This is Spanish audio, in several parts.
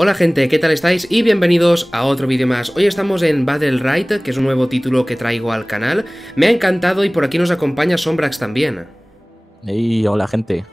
Hola gente, ¿qué tal estáis? Y bienvenidos a otro vídeo más. Hoy estamos en Battle Right, que es un nuevo título que traigo al canal. Me ha encantado y por aquí nos acompaña Sombrax también. Y hola gente.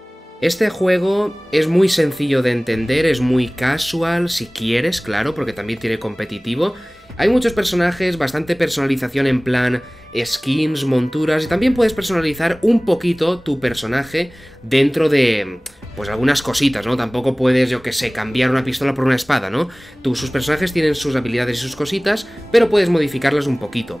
Este juego es muy sencillo de entender, es muy casual, si quieres, claro, porque también tiene competitivo. Hay muchos personajes, bastante personalización en plan skins, monturas, y también puedes personalizar un poquito tu personaje dentro de, pues algunas cositas, ¿no? Tampoco puedes, yo que sé, cambiar una pistola por una espada, ¿no? Tú, sus personajes tienen sus habilidades y sus cositas, pero puedes modificarlas un poquito.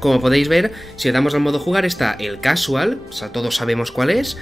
Como podéis ver, si le damos al modo jugar está el casual, o sea, todos sabemos cuál es,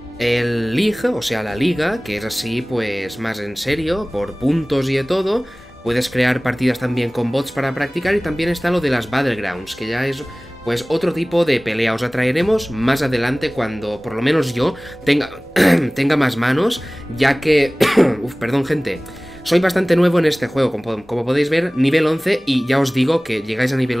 el league, o sea, la liga, que es así, pues, más en serio, por puntos y de todo, Puedes crear partidas también con bots para practicar y también está lo de las Battlegrounds, que ya es pues otro tipo de pelea. Os atraeremos más adelante cuando por lo menos yo tenga, tenga más manos, ya que... Uf, perdón gente. Soy bastante nuevo en este juego, como, como, podéis ver, nivel 11 y ya os digo que llegáis a nivel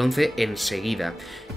11 enseguida.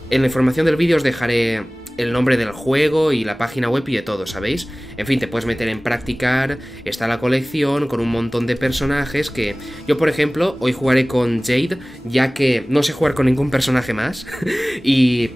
En la información del vídeo os dejaré el nombre del juego y la página web y de todo, ¿sabéis? En fin, te puedes meter en practicar, está la colección con un montón de personajes que yo, por ejemplo, hoy jugaré con Jade, ya que no sé jugar con ningún personaje más. y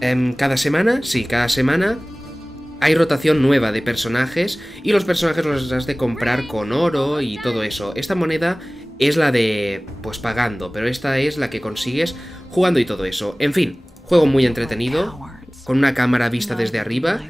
eh, cada semana, sí, cada semana hay rotación nueva de personajes y los personajes los has de comprar con oro y todo eso. Esta moneda es la de, pues pagando, pero esta es la que consigues jugando y todo eso. En fin, juego muy entretenido con una cámara vista desde arriba.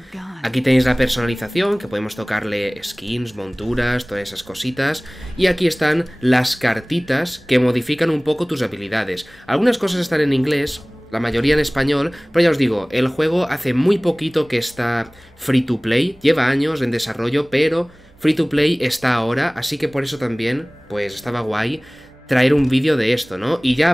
Aquí tenéis la personalización, que podemos tocarle skins, monturas, todas esas cositas. Y aquí están las cartitas que modifican un poco tus habilidades. Algunas cosas están en inglés, la mayoría en español, pero ya os digo, el juego hace muy poquito que está free to play, lleva años en desarrollo, pero free to play está ahora, así que por eso también, pues estaba guay traer un vídeo de esto, ¿no? Y ya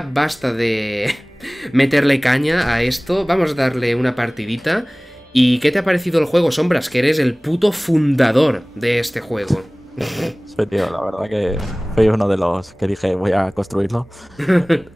basta de meterle caña a esto, vamos a darle una partidita. ¿Y qué te ha parecido el juego, Sombras? Que eres el puto fundador de este juego. Sí, tío, la verdad que fui uno de los que dije voy a construirlo.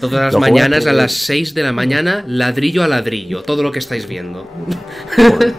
Todas las mañanas a las 6 de la mañana, ladrillo a ladrillo, todo lo que estáis viendo.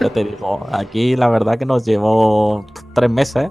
ya te digo, aquí la verdad que nos llevó tres meses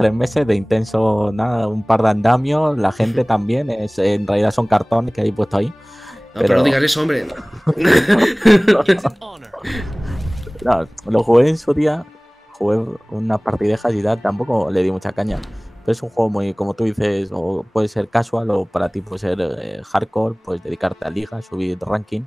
tres meses de intenso, nada, un par de andamios, la gente también, es, en realidad son cartones que hay puesto ahí. No, pero, no digas eso, hombre. lo jugué en su día, jugué una partideja y tal, tampoco le di mucha caña. Pero es un juego muy, como tú dices, o puede ser casual o para ti puede ser eh, hardcore, puedes dedicarte a liga, subir ranking,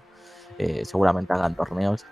eh, seguramente hagan torneos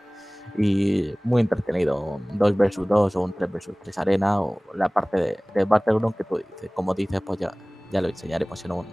y muy entretenido. Un 2 versus 2 o un 3 versus 3 arena o la parte de, de Battleground que tú dices, como dices, pues ya, ya lo enseñaremos en un,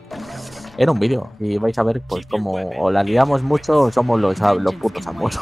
en un vídeo y vais a ver pues como o la liamos mucho o somos los, los putos amos.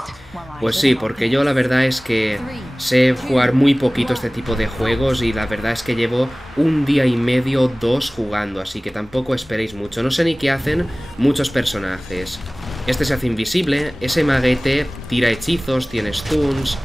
Pues sí, porque yo la verdad es que sé jugar muy poquito este tipo de juegos y la verdad es que llevo un día y medio, dos jugando, así que tampoco esperéis mucho. No sé ni qué hacen muchos personajes. Este se hace invisible, ese maguete tira hechizos, tiene stuns...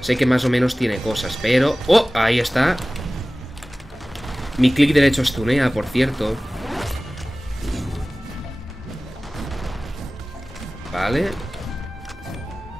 Sé que más o menos tiene cosas, pero... ¡Oh! Ahí está. Mi clic derecho stunea, por cierto. Vale.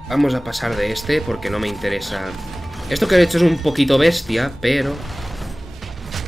Vamos a pasar de este porque no me interesa. Esto que he hecho es un poquito bestia, pero...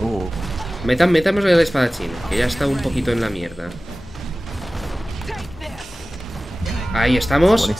Uh. metamos el espadachín, que ya está un poquito en la mierda. Ahí estamos.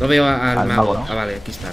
No veo al, mago. Ah, vale, aquí está.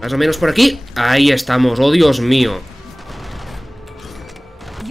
Más o menos por aquí. Ahí estamos. Oh, Dios mío.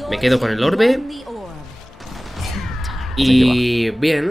Me quedo con el orbe. Y bien.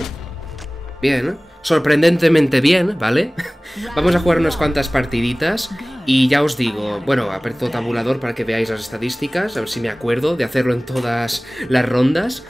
Bien. Sorprendentemente bien, ¿vale? Vamos a jugar unas cuantas partiditas y ya os digo, bueno, aprieto tabulador para que veáis las estadísticas, a ver si me acuerdo de hacerlo en todas las rondas.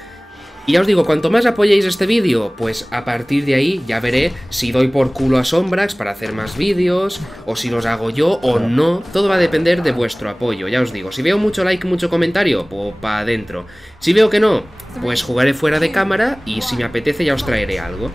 Y ya os digo, cuanto más apoyéis este vídeo, pues a partir de ahí ya veré si doy por culo a Sombrax para hacer más vídeos, o si los hago yo o no. Todo va a depender de vuestro apoyo, ya os digo. Si veo mucho like, mucho comentario, pues para adentro. Si veo que no, pues jugaré fuera de cámara y si me apetece ya os traeré algo.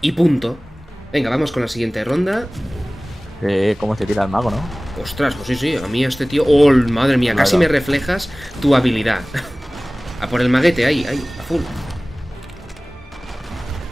Y punto. Venga, vamos con la siguiente ronda. Eh, ¿Cómo se tira el mago, no? Ostras, pues sí, sí, a mí este tío... ¡Oh, madre mía! Casi me reflejas tu habilidad. A por el maguete, ahí, ahí, a full.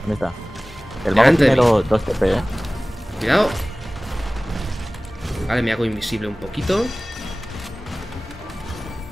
¿Dónde está? El mago tiene los dos TP, eh. Cuidado. Vale, me hago invisible un poquito.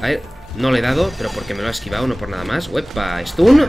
A ver, no le he dado, pero porque me lo ha esquivado, no por nada más. ¡Wepa! ¿Stun?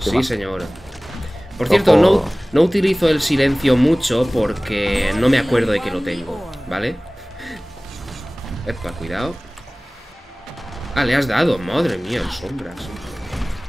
Sí, señor. Por cierto, no, no utilizo el silencio mucho porque no me acuerdo de que lo tengo, ¿vale? Epa, cuidado. Ah, le has dado. Madre mía, sombras.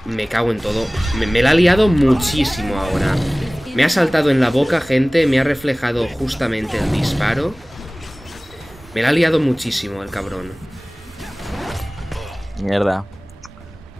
Me cago en todo. Me, me la ha liado muchísimo ahora. Me ha saltado en la boca, gente. Me ha reflejado justamente el disparo. Me la ha liado muchísimo el cabrón. Mierda.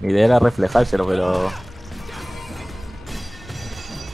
Mi idea era reflejárselo, pero...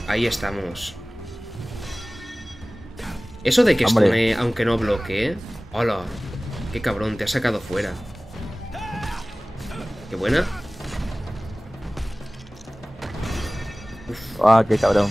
Ahí estamos. Eso de que estune, aunque no bloquee... ¡Hola! ¡Qué cabrón! Te ha sacado fuera. ¡Qué buena! ¡Ah, qué cabrón!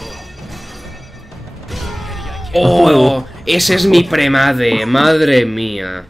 ¡Oh! Ese es mi premade, madre mía.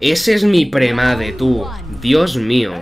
Ese es mi premade, tú. Dios mío.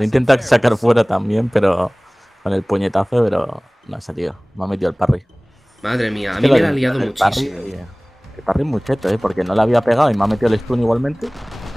Intenta sacar fuera también, pero con el puñetazo, pero no ha salido. Me ha metido el parry. Madre mía, a mí me ha liado muchísimo. Parry es mucheto, ¿eh? Porque no le había pegado y me ha metido el stun igualmente.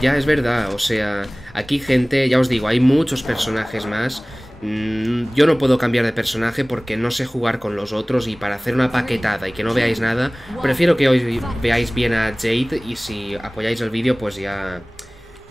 Ya, es verdad. O sea, aquí gente, ya os digo, hay muchos personajes más. Mm, yo no puedo cambiar de personaje porque no sé jugar con los otros y para hacer una paquetada y que no veáis nada, prefiero que hoy veáis bien a Jade y si apoyáis el vídeo pues ya,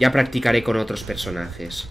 ya practicaré con otros personajes.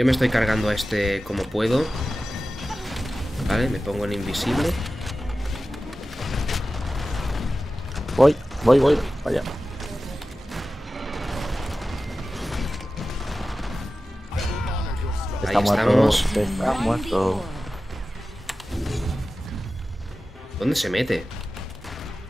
Yo me estoy cargando a este como puedo. Vale, me pongo en invisible. Voy, voy, voy. Vaya. Está Ahí estamos. Está muerto. ¿Dónde se mete?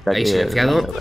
Ahí, silenciado.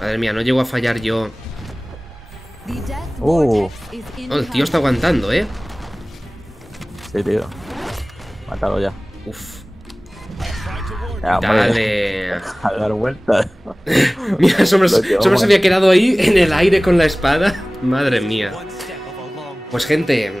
Madre mía, no llego a fallar yo. Uh. el tío está aguantando, ¿eh? Sí, tío. Matado ya. Uf. Dale. A dar vueltas. Mira, Sombra, se había quedado ahí en el aire con la espada. Madre mía. Pues gente,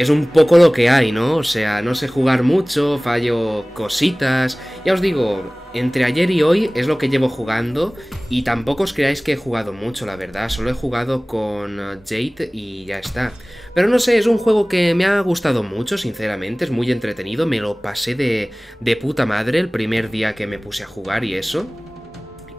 es un poco lo que hay, ¿no? O sea, no sé jugar mucho, fallo cositas. Ya os digo, entre ayer y hoy es lo que llevo jugando y tampoco os creáis que he jugado mucho, la verdad. Solo he jugado con uh, Jade y ya está. Pero no sé, es un juego que me ha gustado mucho, sinceramente. Es muy entretenido, me lo pasé de, de puta madre el primer día que me puse a jugar y eso.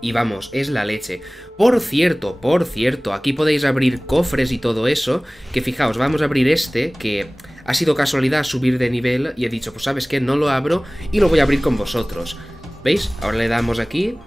Y vamos, es la leche. Por cierto, por cierto, aquí podéis abrir cofres y todo eso, que fijaos, vamos a abrir este, que ha sido casualidad subir de nivel, y he dicho, pues sabes qué, no lo abro y lo voy a abrir con vosotros. ¿Veis? Ahora le damos aquí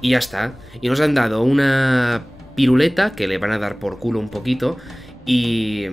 y ya está. Y nos han dado una piruleta, que le van a dar por culo un poquito, y...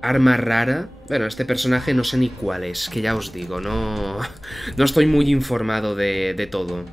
Arma rara. Bueno, este personaje no sé ni cuál es, que ya os digo, no, no estoy muy informado de, de todo.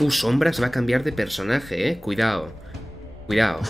Uh, Sombras va a cambiar de personaje, eh. Cuidado. Cuidado.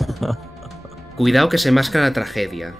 Cuidado que se masca la tragedia.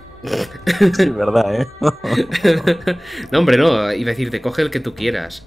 Sí, verdad, eh. no, hombre, no. Iba a decirte, coge el que tú quieras.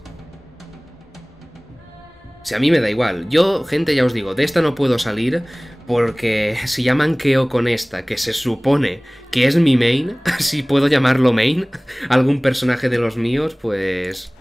Si a mí me da igual. Yo, gente, ya os digo, de esta no puedo salir porque si ya manqueo con esta, que se supone que es mi main, si puedo llamarlo main, algún personaje de los míos, pues...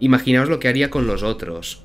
Imaginaos lo que haría con los otros.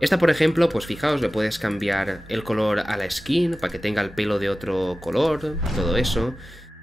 Esta, por ejemplo, pues fijaos, le puedes cambiar el color a la skin para que tenga el pelo de otro color, todo eso.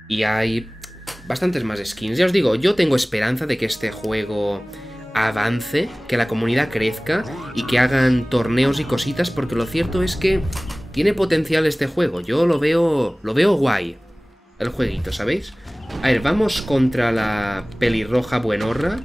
Y hay bastantes más skins. Ya os digo, yo tengo esperanza de que este juego avance, que la comunidad crezca y que hagan torneos y cositas, porque lo cierto es que tiene potencial este juego. Yo lo veo, lo veo guay, el jueguito, ¿sabéis? A ver, vamos contra la pelirroja buenorra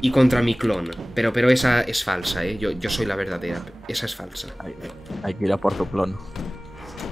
y contra mi clon. Pero, pero esa es falsa, ¿eh? Yo, yo soy la verdadera. Esa es falsa. Hay, que ir a por tu clon.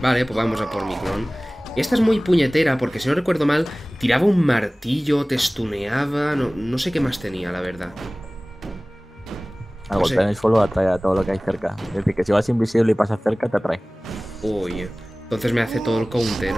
Vale, pues vamos a por mi clon. Esta es muy puñetera porque, si no recuerdo mal, tiraba un martillo, te stuneaba... No, sé qué más tenía, la verdad. Algo no solo atrae a todo lo que hay cerca. Es decir, que si vas invisible y pasas cerca, te atrae. Uy, entonces me hace todo el counter.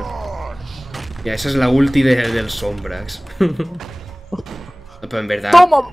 Ya, esa es la ulti de, del Sombrax. pero en verdad... ¡Toma!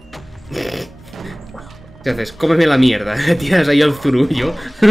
¿Qué haces? Cómeme la mierda. Tiras ahí al zurullo.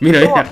mira, mira.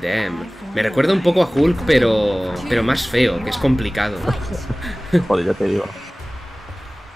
Damn. Me recuerda un poco a Hulk, pero, pero más feo, que es complicado. Joder, ya te digo.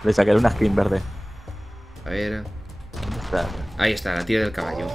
Le sacaré una skin verde. A ver... Ahí está, la tía del caballo.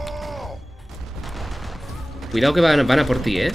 Cuidado que van, van a por ti, ¿eh?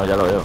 No, ya lo veo.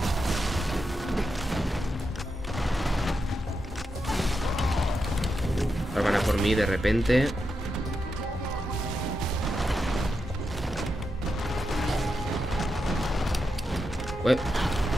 Ahora van a por mí de repente.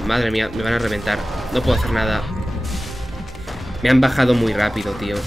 Madre mía, me van a reventar. No puedo hacer nada. Me han bajado muy rápido, tío.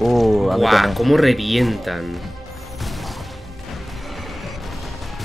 Uh, a cómo revientan.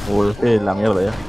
Uh, es que la mierda ya.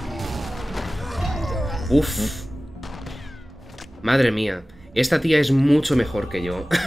Uf. Madre mía. Esta tía es mucho mejor que yo.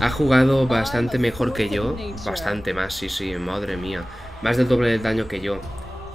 Ha jugado bastante mejor que yo. Bastante más, sí, sí, madre mía. Más del doble del daño que yo.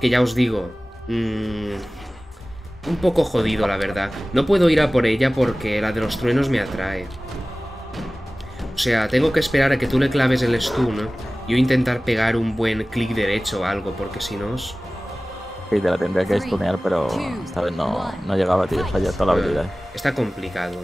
Que ya os digo. mm, un poco jodido, la verdad. No puedo ir a por ella porque la de los truenos me atrae. O sea, tengo que esperar a que tú le claves el stun. Y yo intentar pegar un buen clic derecho o algo, porque si no... Sí, te la tendría que stunear, pero esta vez no, no llegaba, tío. Falla toda la habilidad. Está complicado.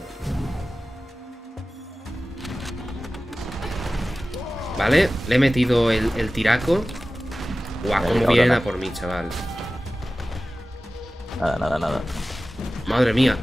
Vale, le he metido el, el tiraco. Guau, cómo no. a por mí, chaval. Nada, nada, nada. Madre mía.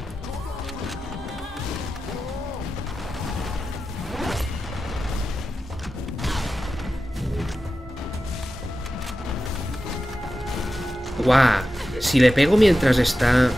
Guau, si le pego mientras está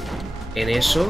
en eso,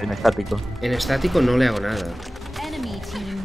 En estático. en estático no le hago nada.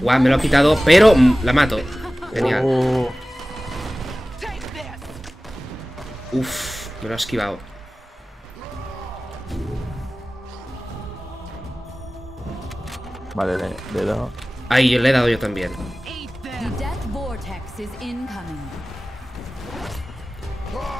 Guau, me lo ha quitado, pero la mato. Genial. Uh, Uf, me lo ha esquivado. vale, le, le he dado. Ahí, le he dado yo también.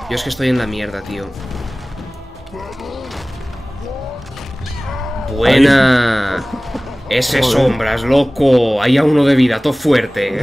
Yo es que estoy en la mierda, tío. Buena. Ese Joder. sombras, loco. Hay a uno de vida, todo fuerte.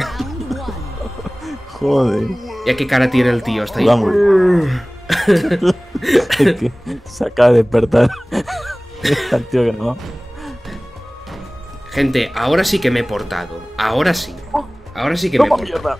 Joder. Ya qué cara tiene el tío, está ahí. Vamos. Es que se acaba de despertar. Está el tío que no. Gente, ahora sí que me he portado. Ahora sí. Ahora sí que me he ¡Toma portado.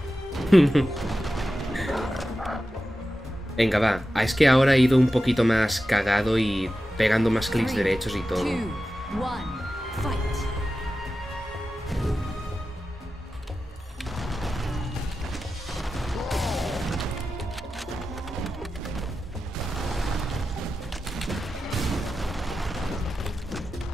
Venga, va. Ah, es que ahora he ido un poquito más cagado y pegando más clics derechos y todo.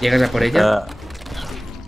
¿Llegas a por ella?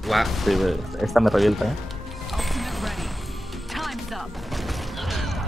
Guau. sí, esta me revienta, eh.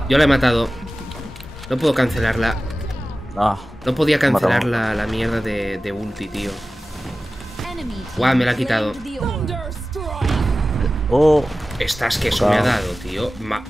Yo la he matado. No puedo cancelarla. Ah, No podía cancelar la, la mierda de, de ulti, tío. Guau, me la ha quitado. oh, Estás que eso me ha Wow. dado, tío. Ma-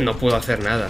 No puedo hacer nada.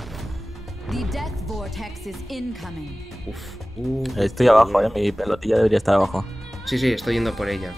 Uf. uf. estoy abajo, eh. Mi pelotilla debería estar abajo. Sí, sí, estoy yendo por ella.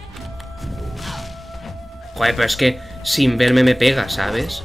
Joder, pero es que sin verme me pega, ¿sabes?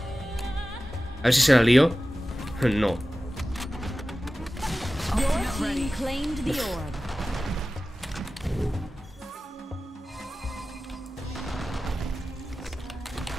A ver si se la lío. No.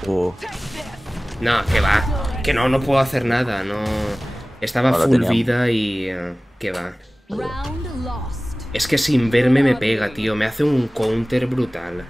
Uh, No, que va. Que no, no puedo hacer nada. No. Estaba Ahora full tenía- vida y. eh, que va. Es que sin verme me pega, tío. Me hace un counter brutal.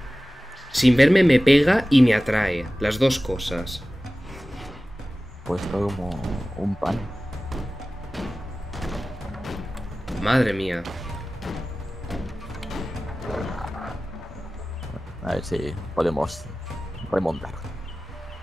Sin verme me pega y me atrae. Las dos cosas. puesto como un pan. Madre mía. A ver si podemos remontar.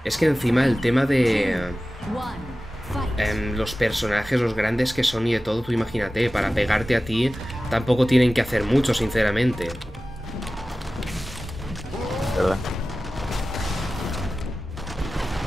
Es que encima el tema de. Em, los personajes, los grandes que son y de todo, tú imagínate, para pegarte a ti tampoco tienen que hacer mucho, sinceramente. ¿Verdad?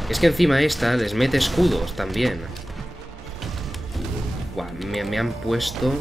Es que encima esta les mete escudos también. Guau, me, me han puesto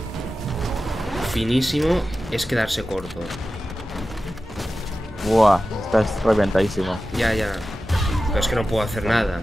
finísimo, es quedarse corto. Buah, estás reventadísimo. Ya, ya. Pero es que no puedo hacer nada.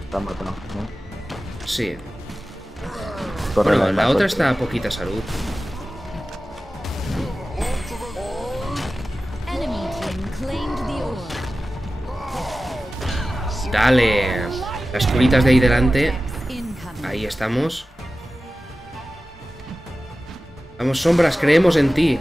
Sí. Corre Bueno, la más otra está a poquita salud. Dale. Las curitas de ahí delante. Ahí estamos. Vamos, sombras, creemos en ti.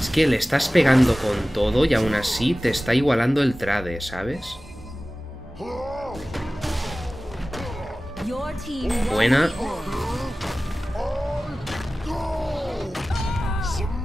Es que le estás pegando con todo y aún así te está igualando el trade, ¿sabes? Buena.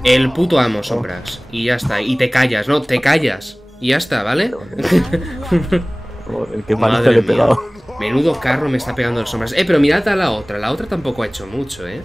El puto amo, sombras. Y ya está. Y te callas, ¿no? Te callas. Y ya está, ¿vale? Joder, qué Madre le he mía. pegado. Menudo carro me está pegando el sombras. Eh, pero mirad a la otra. La otra tampoco ha hecho mucho, ¿eh?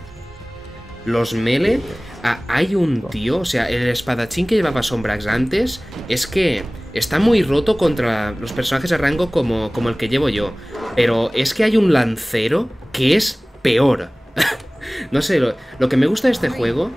Los mele. ah, hay un tío, o sea, el espadachín que llevaba sombras antes. Es que está muy roto contra los personajes de rango como, como el que llevo yo. Pero es que hay un lancero que es peor. no sé, lo, lo que me gusta de este juego.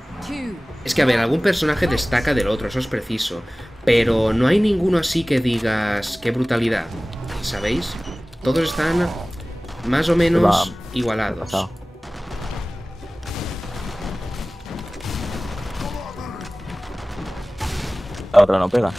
Es que, a ver, algún personaje destaca del otro, eso es preciso. Pero no hay ninguno así que digas, qué brutalidad. ¿Sabéis? Todos están más o menos igualados. La otra no pega.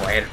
Joder,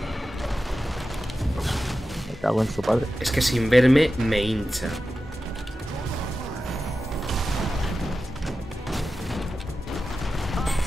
Me cago en su padre. es que sin verme me hincha.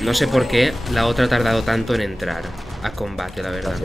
No sé por qué la otra ha tardado tanto en entrar a combate, la verdad.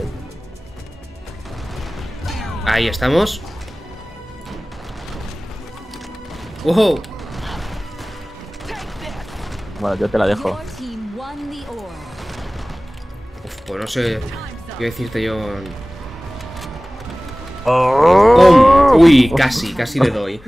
Ahí estamos. ¡Wow! Bueno, yo te la dejo. Uf, pues no sé qué decirte yo. ¡Pum! Uy, casi, casi le doy.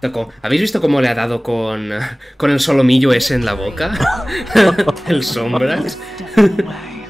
Toco. ¿Habéis visto cómo le ha dado con, con el solomillo ese en la boca? el sombras.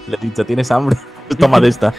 Le he dicho, ¿tienes hambre? Toma de esta.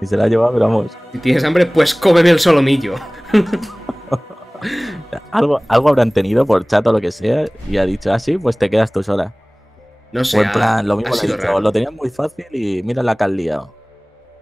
y se la ha llevado, pero vamos. Si tienes hambre, pues cómeme el solomillo. Algo, algo habrán tenido por chat o lo que sea. Y ha dicho, ah, sí, pues te quedas tú sola. No sé. o en ha- plan, lo ha mismo le sido dicho, raro. lo tenían muy fácil y mira la que han liado.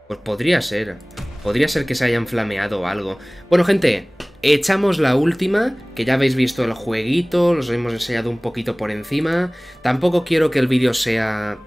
Pues podría ser. Podría ser que se hayan flameado algo. Bueno, gente, echamos la última, que ya habéis visto el jueguito, los hemos enseñado un poquito por encima. Tampoco quiero que el vídeo sea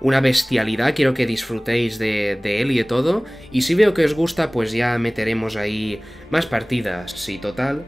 una bestialidad, quiero que disfrutéis de, de él y de todo. Y si veo que os gusta, pues ya meteremos ahí más partidas. Sí, total.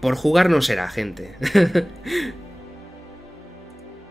Por jugar no será, gente.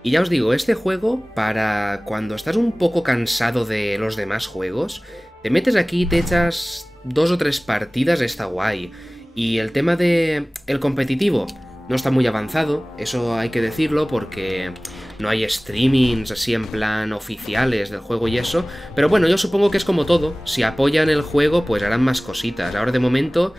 Y ya os digo, este juego, para cuando estás un poco cansado de los demás juegos, te metes aquí y te echas dos o tres partidas, está guay. Y el tema de el competitivo no está muy avanzado, eso hay que decirlo porque no hay streamings así en plan oficiales del juego y eso. Pero bueno, yo supongo que es como todo, si apoyan el juego pues harán más cositas. Ahora de momento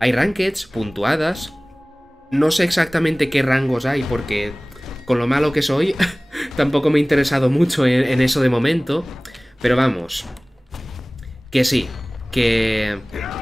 hay rankeds puntuadas. No sé exactamente qué rangos hay porque con lo malo que soy, tampoco me he interesado mucho en, en eso de momento. Pero vamos, que sí, que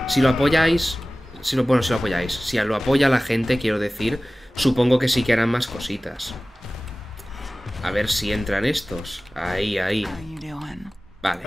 si lo apoyáis, si lo, bueno, si lo apoyáis, si lo apoya la gente, quiero decir, supongo que sí que harán más cositas. A ver si entran estos. Ahí, ahí. Vale.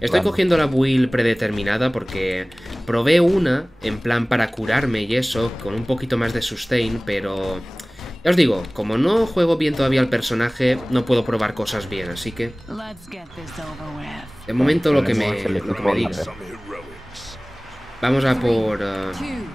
Estoy cogiendo la build predeterminada porque probé una en plan para curarme y eso, con un poquito más de sustain, pero... Ya os digo, como no juego bien todavía al personaje, no puedo probar cosas bien, así que... De momento lo que me, lo que me diga. Vamos a por uh,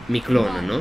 mi clon, ¿no?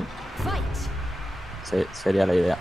Se- sería la idea.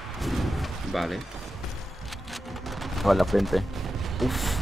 Vale. Va en la frente. Uf.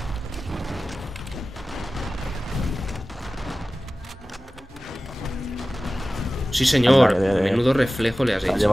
Sí, señor. Vale, vale, vale. Menudo reflejo le has hecho.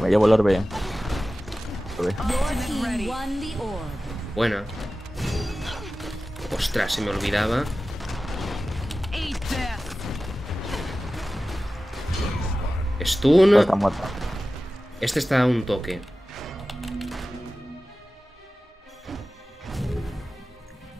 Que me llevo el orbe. Orbe. Buena. Ostras, se me olvidaba. Stun. Está muerta. Este está a un toque.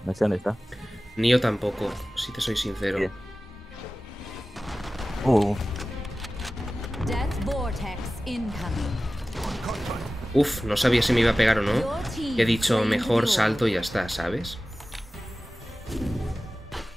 No sé dónde está. Ni yo tampoco, si te soy sincero. Uh. Uf, no sabía si me iba a pegar o no. He dicho, mejor salto y ya está, ¿sabes?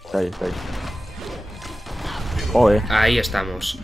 está ahí, está ahí. Joder. Ahí estamos.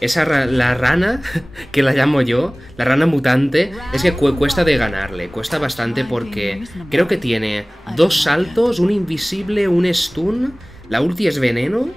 Esa ra- la rana, que la llamo yo, la rana mutante, es que cu- cuesta de ganarle, cuesta bastante porque creo que tiene dos saltos, un invisible, un stun, la ulti es veneno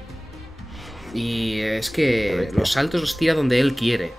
y es que los saltos los tira donde él quiere.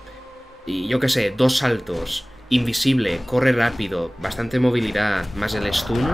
Y yo qué sé, dos saltos, invisible, corre rápido, bastante movilidad, más el stun,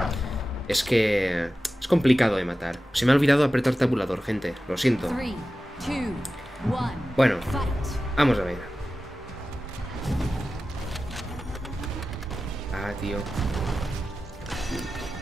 es que es complicado de matar. Se me ha olvidado apretar tabulador, gente, lo siento. Bueno. Vamos a ver. Ah, tío.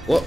Oh.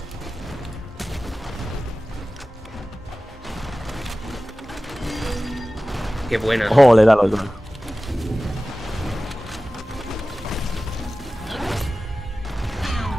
Qué buena. Oh, le da los dos.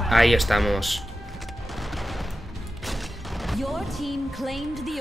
Ahí estamos.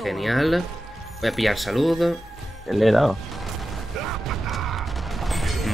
Genial. Voy a pillar salud. Le he dado.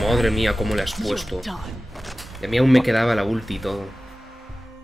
Madre mía, cómo le has puesto. A mí aún me quedaba la ulti y todo.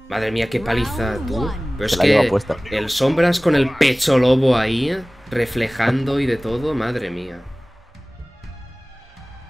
Madre mía, qué paliza tú. Pero es que el sombras con el pecho lobo ahí, reflejando y de todo, madre mía.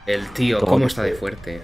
El tío, cómo está de fue. fuerte.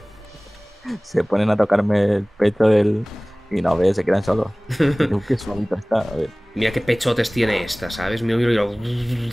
Se ponen a tocarme el pecho del. Y no, ve, se quedan solos. Digo, qué suavito está. A ver. Mira qué pechotes tiene esta, ¿sabes? Mira, mira, mira.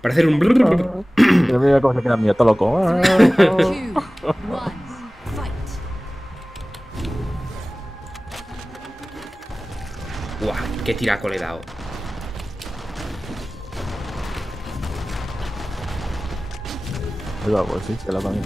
Parece un... Pero mira cómo se queda mío, todo loco. Fight. Guau, qué tiraco le he dado. Ahí va, pues sí, se lo también.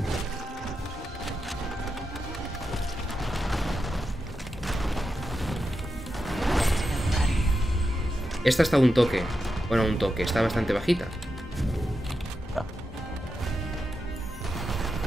Esta está un toque. Bueno, un toque, está bastante bajita.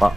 Va.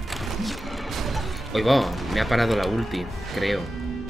Oye, va, me ha parado la ulti, creo.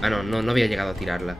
Ah, no, no, no había llegado a tirarla.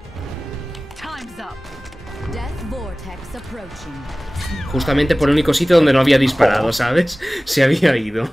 Justamente por el único sitio donde no había disparado, ¿sabes? Se había ido.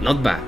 Not bad.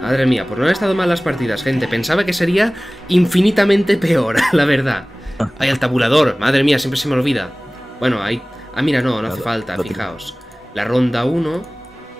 Madre mía, por no haber estado mal las partidas, gente. Pensaba que sería infinitamente peor, la verdad. Hay el tabulador, madre mía, siempre se me olvida. Bueno, hay... Ah, mira, no, no hace falta, fijaos. La ronda 1,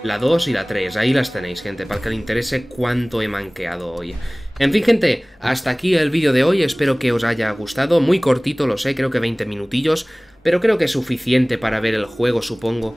la 2 y la 3. Ahí las tenéis, gente, para que le interese cuánto he manqueado hoy. En fin, gente, hasta aquí el vídeo de hoy. Espero que os haya gustado. Muy cortito, lo sé, creo que 20 minutillos. Pero creo que es suficiente para ver el juego, supongo.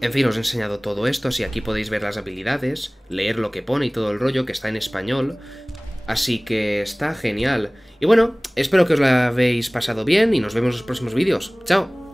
En fin, os he enseñado todo esto, así aquí podéis ver las habilidades, leer lo que pone y todo el rollo que está en español. Así que está genial. Y bueno, espero que os la habéis pasado bien y nos vemos en los próximos vídeos. ¡Chao!